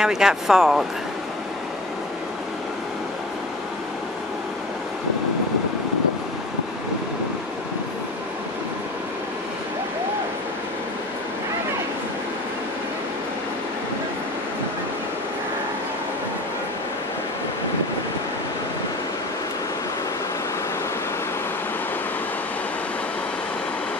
Now we got fog.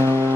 Mm-hmm.